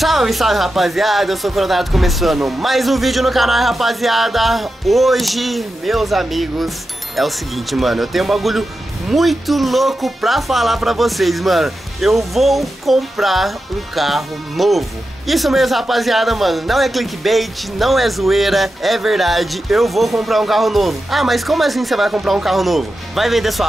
Salve, salve rapaziada, eu sou o Coronado começando mais um vídeo no canal, rapaziada. Hoje, meus amigos, é o seguinte, mano. Eu tenho um bagulho muito louco pra falar pra vocês, mano. Eu vou comprar um carro novo. Isso mesmo, rapaziada, mano. Não é clickbait, não é zoeira, é verdade Eu vou comprar um carro novo. Ah, mas como assim você vai comprar um carro novo? Vai vender sua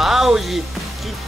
Audi?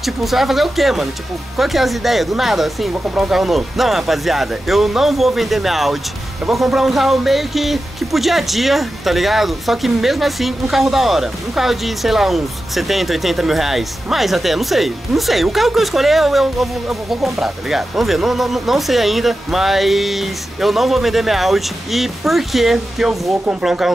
Tipo, você vai fazer o que, mano? Tipo, qual que é as ideias? Do nada, assim, vou comprar um carro novo. Não, rapaziada, eu não vou vender minha Audi. Eu vou comprar um carro meio que, que pro dia a dia, tá ligado? Só que mesmo assim, um carro da hora. Um carro de, sei lá, uns 70, 80 mil reais. Mais até, não sei. Não sei. O carro que eu escolher, eu, eu, eu, eu vou comprar, tá ligado? Vamos ver. Não, não, não sei ainda, mas eu não vou vender minha Audi. E por que que eu vou comprar um carro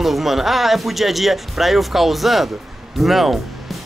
novo, mano? Ah, é pro dia a dia pra eu ficar usando? Não.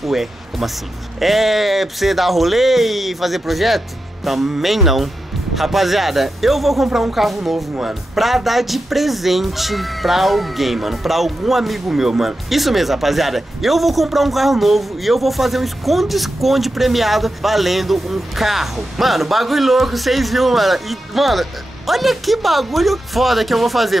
Ué, como assim? É pra você dar rolê e fazer projeto? Também não. Rapaziada, eu vou comprar um carro novo, mano Pra dar de presente pra alguém, mano Pra algum amigo meu, mano Isso mesmo, rapaziada Eu vou comprar um carro novo e eu vou fazer um esconde-esconde premiado Valendo um carro Mano, bagulho louco, vocês viram, mano E, mano, Olha que bagulho foda que eu vou fazer,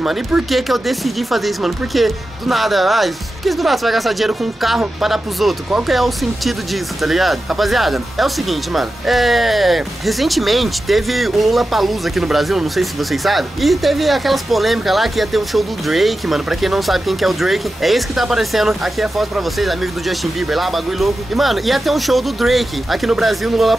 mano. E por que que eu decidi fazer isso, mano? Porque do nada, ah, por que do você vai gastar dinheiro com um carro para dar pros outros? Qual que é o sentido disso, tá ligado? Rapaziada, é o seguinte, mano. É. Recentemente teve o Lula Palusa aqui no Brasil, não sei se vocês sabem. E teve aquelas polêmicas lá que ia ter o um show do Drake, mano. Pra quem não sabe quem que é o Drake, é esse que tá aparecendo aqui a foto pra vocês, amigo do Justin Bieber lá, bagulho louco. E, mano, ia ter um show do Drake aqui no Brasil, no Lula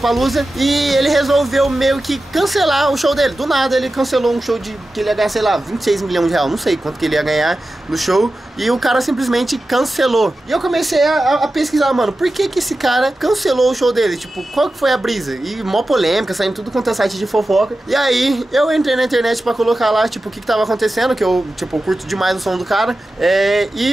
Palusa. E ele resolveu meio que cancelar o show dele. Do nada ele cancelou um show de que ele ia ganhar, sei lá, 26 milhões de reais, não sei quanto que ele ia ganhar no show, e o cara simplesmente cancelou. E eu comecei a, a, pesquisar, mano, por que que esse cara cancelou o show dele? Tipo, qual que foi a brisa? E mó polêmica, saindo tudo quanto é site de fofoca. E aí, eu entrei na internet pra colocar lá, tipo, o que que tava acontecendo, que eu, tipo, curto demais o som do cara, é, e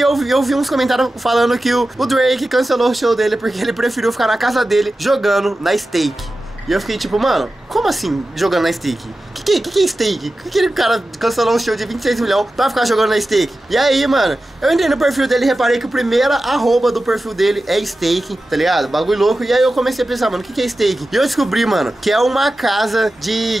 eu, eu vi uns comentários falando que o, o Drake cancelou o show dele porque ele preferiu ficar na casa dele jogando na Stake. E eu fiquei tipo, mano, como assim jogando na stake? Que que, que, que é stake? Que aquele cara cancelou um show de 26 milhões pra ficar jogando na stake? E aí, mano, eu entrei no perfil dele e reparei que o primeiro arroba do perfil dele é stake, tá ligado? Bagulho louco. E aí eu comecei a pensar, mano, o que, que é stake? E eu descobri, mano, que é uma casa de,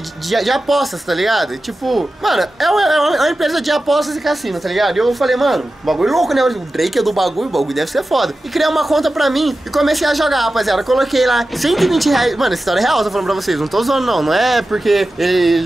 de, de apostas, tá ligado? Tipo, mano, é uma, é uma, empresa de apostas e cassino, tá ligado? E eu falei, mano, bagulho louco, né? O Drake é do bagulho, o bagulho deve ser foda. E criei uma conta pra mim e comecei a jogar, rapaziada. Coloquei lá 120 reais. Mano, essa história é real, tô falando pra vocês. Não tô zoando, não. Não é porque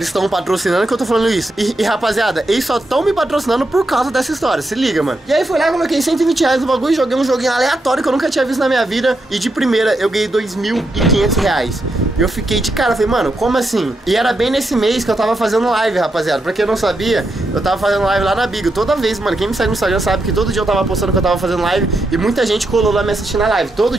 eles estão patrocinando que eu tô falando isso. E, e rapaziada, eles só estão me patrocinando por causa dessa história. Se liga, mano. E aí foi lá, coloquei 120 reais no bagulho, joguei um joguinho aleatório que eu nunca tinha visto na minha vida. E de primeira eu ganhei 2.500 reais. E eu fiquei de cara, falei, mano, como assim? E era bem nesse mês que eu tava fazendo live, rapaziada. Pra quem não sabia, eu tava fazendo live lá na Bigo. Toda vez, mano, quem me segue no Instagram sabe que todo dia eu tava postando que eu tava fazendo live. E muita gente colou lá me assistindo na live. Todo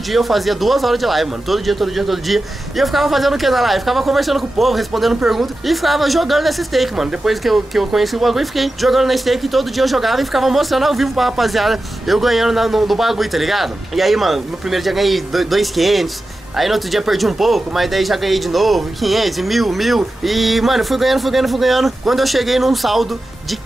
dia eu fazia duas horas de live, mano. Todo dia, todo dia, todo dia. E eu ficava fazendo o que na live? Ficava conversando com o povo, respondendo perguntas. E ficava jogando nessa stake, mano. Depois que eu, que eu conheci o bagulho, fiquei jogando na stake. E todo dia eu jogava e ficava mostrando ao vivo pra rapaziada. Eu ganhando na, no, no bagulho, tá ligado? E aí, mano, no primeiro dia ganhei 2,500. Aí no outro dia perdi um pouco, mas daí já ganhei de novo, 500, mil, mil. E, mano, fui ganhando, fui ganhando, fui ganhando. Quando eu cheguei num saldo de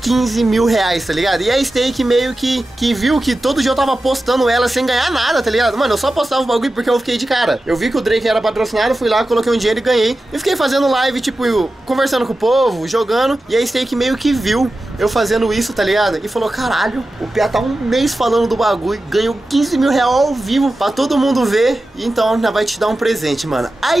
15 mil reais, tá ligado? E a Stake meio que, que viu que todo dia eu tava postando ela sem ganhar nada, tá ligado? Mano, eu só postava o bagulho porque eu fiquei de cara. Eu vi que o Drake era patrocinado, fui lá, coloquei um dinheiro e ganhei. E fiquei fazendo live, tipo, conversando com o povo, jogando. E a Stake meio que viu eu fazendo isso, tá ligado? E falou, caralho, o Pia tá um mês falando do bagulho, ganhou 15 mil reais ao vivo pra todo mundo ver. Então, já vai te dar um presente, mano. A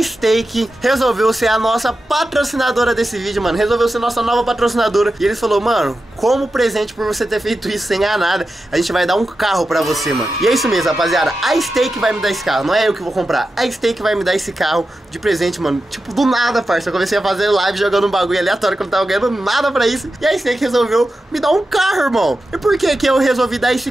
Stake resolveu ser a nossa patrocinadora desse vídeo, mano. Resolveu ser nossa nova patrocinadora. E eles falou, mano, como presente por você ter feito isso sem ganhar nada, a gente vai dar um carro pra você, mano. E é isso mesmo, rapaziada. A Stake vai me dar esse carro, não é eu que vou comprar. A Stake vai me dar esse carro de presente, mano. Tipo, do nada, parça. Eu comecei a fazer live jogando um bagulho aleatório que eu não tava ganhando nada pra isso. E a Stake resolveu me dar um carro, irmão. E por que que eu resolvi dar esse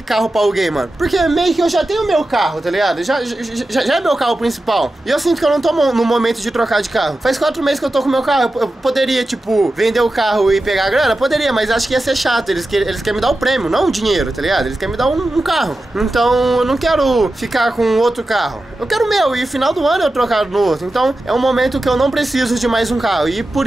carro pra alguém, mano? Porque meio que eu já tenho meu carro, tá ligado? Já, já, já, já é meu carro principal. E eu sinto que eu não tô no momento de trocar de carro. Faz quatro meses que eu tô com meu carro. Eu, eu poderia, tipo, vender o carro e pegar a grana? Poderia, mas mas acho que ia ser chato. Eles, que, eles querem me dar o prêmio, não o dinheiro, tá ligado? Eles querem me dar um, um carro. Então eu não quero ficar com outro carro. Eu quero o meu, e final do ano eu trocar no outro. Então é um momento que eu não preciso de mais um carro. E por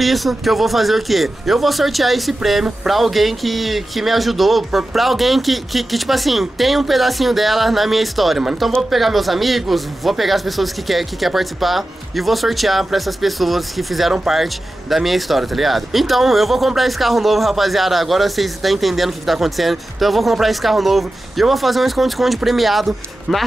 isso que eu vou fazer o quê? Eu vou sortear esse prêmio pra alguém que, que me ajudou, pra alguém que, que, que, tipo assim, tem um pedacinho dela na minha história, mano. Então vou pegar meus amigos, vou pegar as pessoas que quer, que quer participar e vou sortear pra essas pessoas que fizeram parte da minha história, tá ligado? Então eu vou comprar esse carro novo, rapaziada. Agora vocês estão entendendo o que, que tá acontecendo. Então eu vou comprar esse carro novo e eu vou fazer um esconde-esconde premiado na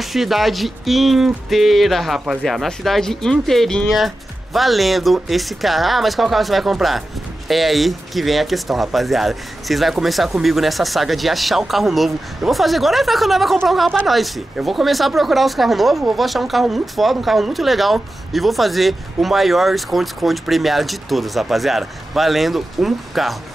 cidade inteira, rapaziada. Na cidade inteirinha, valendo esse carro. Ah, mas qual carro você vai comprar? É aí que vem a questão, rapaziada. Vocês vão começar comigo nessa saga de achar o carro novo. Eu vou fazer agora que nós vai comprar um carro pra nós, filho. Eu vou começar a procurar os carros novos, eu vou achar um carro muito foda, um carro muito legal. E vou fazer o maior esconde-esconde premiado de todos, rapaziada. Valendo um carro.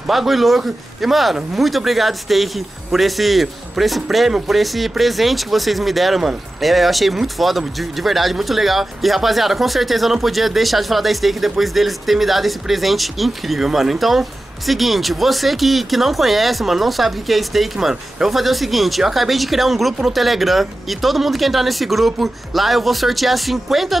Bagulho louco. E, mano, muito obrigado, Steak, por esse, por esse prêmio, por esse presente que vocês me deram, mano. Eu, eu achei muito foda, de, de, verdade, muito legal. E, rapaziada, com certeza eu não podia deixar de falar da Steak depois deles ter me dado esse presente incrível, mano. Então, Seguinte, você que, que não conhece, mano, não sabe o que é stake, mano, eu vou fazer o seguinte, eu acabei de criar um grupo no Telegram e todo mundo que entrar nesse grupo, lá eu vou sortear 50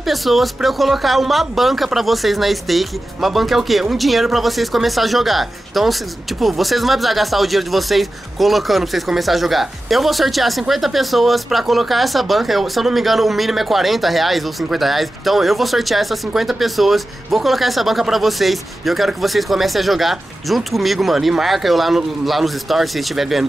pessoas pra eu colocar uma banca pra vocês na stake. Uma banca é o quê? Um dinheiro pra vocês começar a jogar. Então, tipo, vocês não vão precisar gastar o dinheiro de vocês colocando pra vocês começar a jogar. Eu vou sortear 50 pessoas pra colocar essa banca, eu, se eu não me engano, o mínimo é 40 reais ou 50 reais. Então eu vou sortear essas 50 pessoas, vou colocar essa banca pra vocês e eu quero que vocês comecem a jogar junto comigo, mano. E marca eu lá, no, lá nos stories se estiver ganhando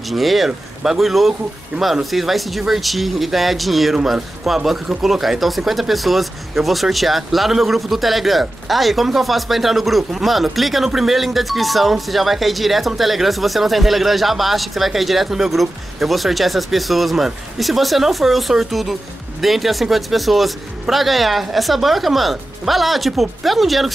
dinheiro. Bagulho louco. E, mano, vocês vão se divertir e ganhar dinheiro, mano, com a banca que eu colocar. Então, 50 pessoas eu vou sortear lá no meu grupo do Telegram. Ah, como que eu faço pra entrar no grupo? Mano, clica no primeiro link da descrição. Você já vai cair direto no Telegram. Se você não tem Telegram, já baixa que você vai cair direto no meu grupo. Eu vou sortear essas pessoas, mano. E se você não for o sortudo dentre as 50 pessoas pra ganhar essa banca, mano, vai lá, tipo, pega um dinheiro que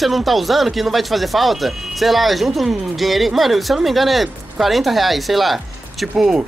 você não tá usando, que não vai te fazer falta, sei lá, junta um dinheirinho. Mano, se eu não me engano é 40 reais, sei lá. Tipo,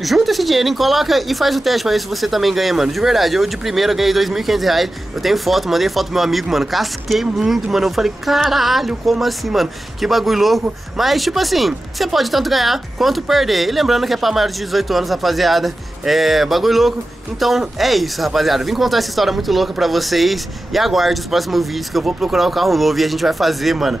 junta esse dinheiro, coloca e faz o teste pra ver se você também ganha, mano. De verdade, eu de primeira ganhei 2.500 reais. Eu tenho foto, mandei foto pro meu amigo, mano. Casquei muito, mano. Eu falei, caralho, como assim, mano? Que bagulho louco. Mas, tipo assim, você pode tanto ganhar quanto perder. E lembrando que é pra maior de 18 anos, rapaziada. É bagulho louco. Então é isso, rapaziada. Vim contar essa história muito louca pra vocês. E aguarde os próximos vídeos que eu vou procurar um carro novo e a gente vai fazer, mano,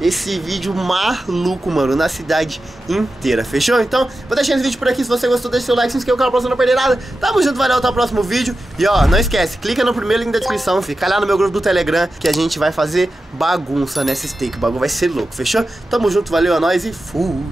esse vídeo maluco, mano, na cidade inteira. Fechou? Então, vou deixar esse vídeo por aqui. Se você gostou, deixa seu like, se inscreva no canal pra você não perder nada. Tamo junto, valeu, até o próximo vídeo. E ó, não esquece, clica no primeiro link da descrição, fica lá no meu grupo do Telegram que a gente vai fazer bagunça nessa stake. O bagulho vai ser louco, fechou? Tamo junto, valeu, a nós e fui.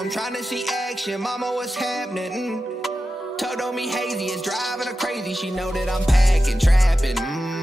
I'm trying to see action. Mama, what's happening? Mm. Tugged on me hazy, driving her crazy. She know that I'm packing, trapping. Mm.